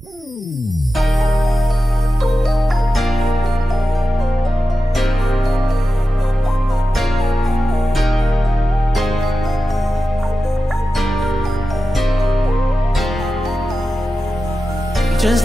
Just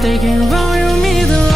taking wrong you me the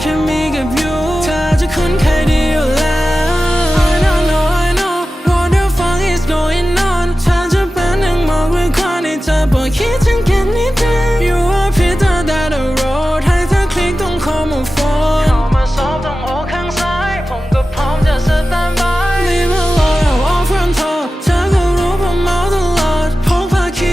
touching me.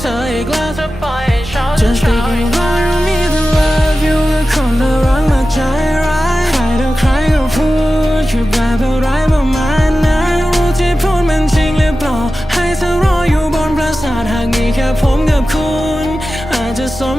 เธออีกแล้วจะปล่อยให้เช้า Just thinking about you me the love you คือคนน่ารักมาใจร้ายใครต่อใครก็พูดช่วยแปลอะไรประมาณนั้นรู้ที่พูดมันจริงหรือเปล่าให้เธอรออยู่บนปราสาทหากมีแค่ผมกับคุณ อาจจะสม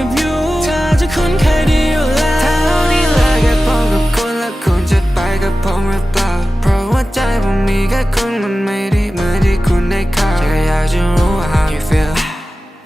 กับ you เธอจะคุ้นเคยดีอยู่แล้วถ้าเรานี่เลิกกับผมกับคุณและคุณจะไปกับผมหรือเปล่า เพราะว่าใจผมมีแค่คุณมันไม่ได้เหมือนที่คุณได้ข่าวแค่อยากจะรู้ว่า how you feel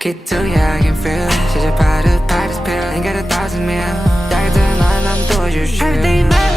คิดถึงอยาก can feel ฉันจะพาเธอไป this pill ain't got a thousand mil อยากให้เธอมาลำตัวอยู่ชิว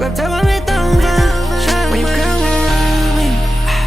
กันบอกกับเธอว่าไม่ต้องฟัง When you come around me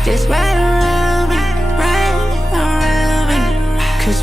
Just right around me Right around me Cause